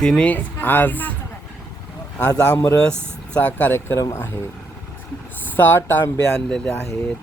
तिने आज आज आमरसचा कार्यक्रम आहे. साठ आंबे आणलेले आहेत.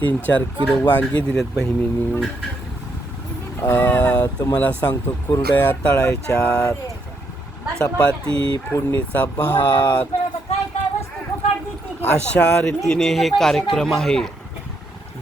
तीन चार किलो वांगी दिलेत बहिणींनी. तुम्हाला सांगतो कुरड्या तळायच्या चपाती फोडणीचा भात अशा रीतीने हे कार्यक्रम आहे.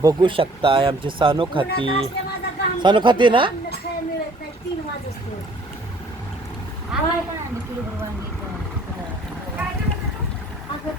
बघू शकता आमची सानोखाती खाती ना?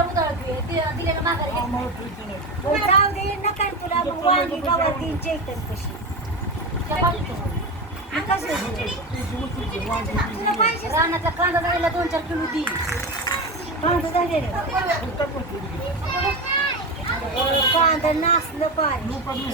उधळतोय ते दिलेलं माघारी घेत नाही. जाऊ दे नका तुला मग चैतन कशी. तुला पाहिजे कांदा द्यायला दोन चार किलो दी. कांदा पाहिजे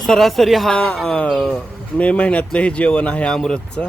सरासरी हा अं, मे महिन्यातलं हे जेवण आहे अमृतचं.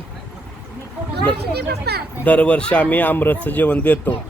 दरवर्षी आम्ही अमृतचं जेवण देतो.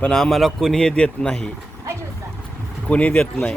पण आम्हाला कोणीही देत नाही. कोणी देत नाही.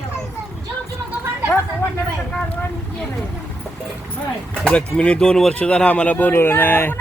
रक्मिणी दोन वर्ष झालं आम्हाला बोलवलं नाही.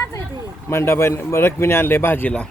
मंडाबाई रक्मिणी आणले भाजीला.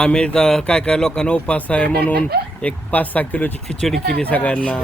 आम्ही काय काय लोकांना उपास आहे म्हणून एक पाच सहा किलोची खिचडी केली सगळ्यांना.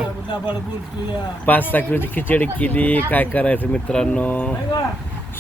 पाच सहा किलोची खिचडी केली. काय करायचं मित्रांनो?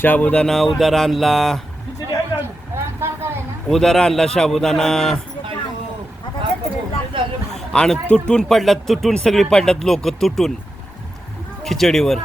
साबुदाणा उदार आणला? उदार आणला लागतं आणि तुटून पडल्यात तुटून सगळी पडल्यात लोक तुटून. खिचडीवर.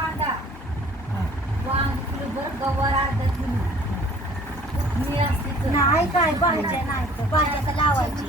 लावायची.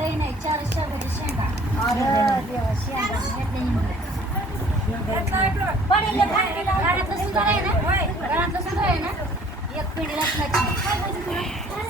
एक पिढी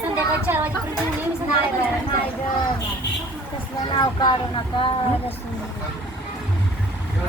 संध्याकाळी चार वाजेपर्यंत नाही तसलं नाव काढू नका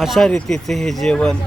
अशा रीतीचे हे जेवण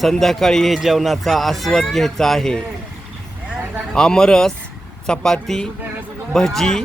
संध्याकाळी हे जेवणाचा आस्वाद घ्यायचा आहे. आमरस चपाती भजी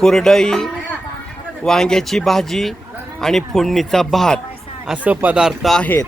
कुरडई वांग्याची भाजी आणि फोडणीचा भात. असं पदार्थ आहेत.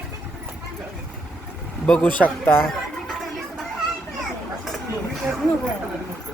बघू शकता.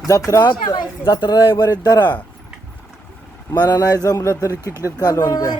जत्रा जत्रा रविवारी धरा. मला नाही जमलं तरी किटलीत घालून द्या.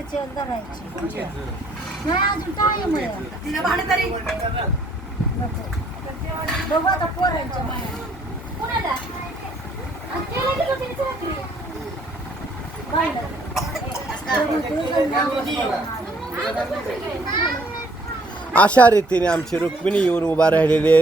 अशा रीतीने आमची रुक्मिणी येऊन उभा राहिलेले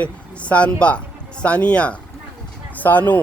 सानबा सानिया सानू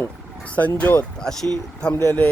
संजोत अशी थांबलेले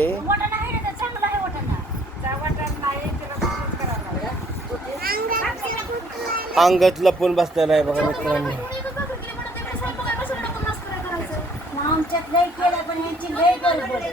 अंगात लपून बसलेला आहे बघा मित्रांनो तुम्ही एकच भाकरी केली म्हणून ते स्वयंपाकाला बसून टाकून मस्करी करायचं. आमच्यात लय केलं पण ह्यांची लय गडबड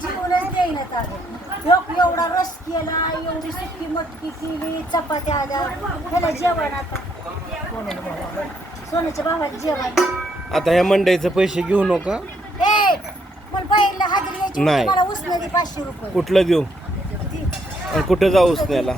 जीवनच लोक एवढा रस केला एवढी सुकी मटकी केली चपात्या आल्या. ह्याला जेवण आता. सोन्याच्या भावाला जेवण. आता ह्या मंडईचे पैसे घेऊ नका. ए पण पहिला हजेरी यायची नाही. मला पाचशे रुपये. कुठलं आणि कुठं जाऊ उसण्याला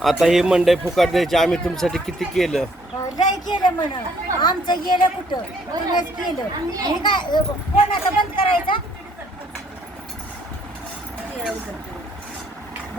आता हे मंडई फुकाट द्यायची आम्ही तुमच्यासाठी किती केलं? अं, लय केलं म्हण. आमचं गेलं कुठं? तुम्हीच केलं. आणि काय अं, कोणाचं बंद करायचा?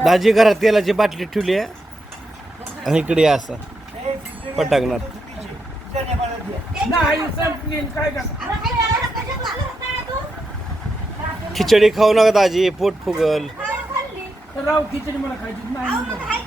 दाजी घरात तेलाची बाटली ठेवली आहे. आणि इकडे या असं. पटाकणार नाही संपली आणि काय करणार? खिचडी खाऊ नका दाजी पोट फुगल. तर राव खिचडी मला खायची. नाही.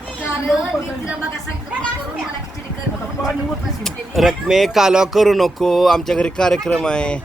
रकमे कालवा करू नको. आमच्या घरी कार्यक्रम आहे.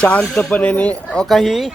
शांतपणे अ काही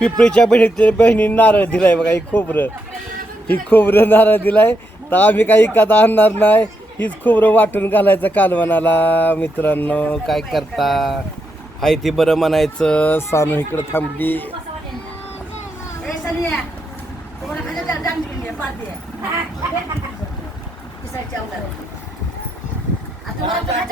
पिपळीच्या बहिणी बहिणी नारळ दिलाय बघा ही खोबरं. ही खोबरं नारळ दिलाय. तर आम्ही काही कदा आणणार नाही. हीच खोबरं वाटून घालायचं कालवणाला. मित्रांनो काय करता? हाय ती बरं म्हणायचं. सानू इकडं थांबली.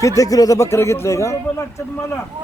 किती किलोचं बकरं घेतलंय का?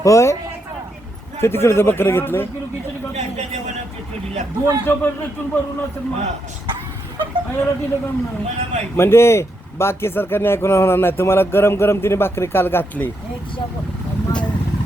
होय? ते तिकडचं बकरं घेतलं. दोन रचून भरून मला दिलं काम नाही म्हणजे बाकी सरकारने ऐकून होणार नाही. तुम्हाला गरम गरम तिने भाकरी काल घातली.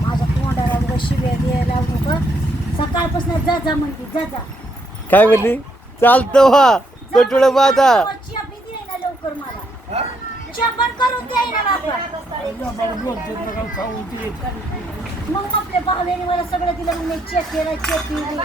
माझ्या तोंडाला शिव्या द्यायला सकाळपासून जा जा म्हणते जा जा काय म्हणली? चालतो व्हा. पेटोळ माझा लवकर मला करून बाबा. मग आपल्या भावेने मला सगळं दिलं मग मी चेक केला चेक केली.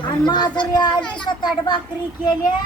आणि माधुरी आली सात आठ भाकरी केल्या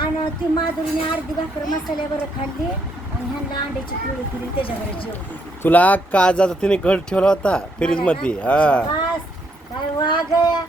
आणि ती माधुरीने अर्धी भाकर मसाल्यावर खाल्ली आणि ह्यांना अंड्याची पोळी केली त्याच्यावर जेवली. तुला काजाचा तिने घट ठेवला होता फ्रीजमध्ये? हा. बस काय वाग आहे?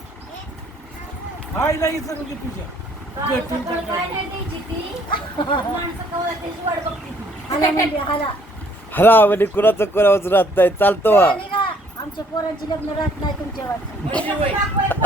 आईला म्हणजे तुझ्या. काय. नाही द्यायची ती? माणसं कवळा त्याची वाट बघते ती. हाला म्हणजे हाला. हला म्हणजे कुणाचं कुणावरच राहत नाही. चालतो वा. आणि का आमच्या पोरांची लग्न राहत नाही तुमच्या वाटत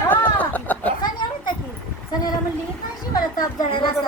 सनेला म्हणली "नाही शिवाला ताप झाला रस्ता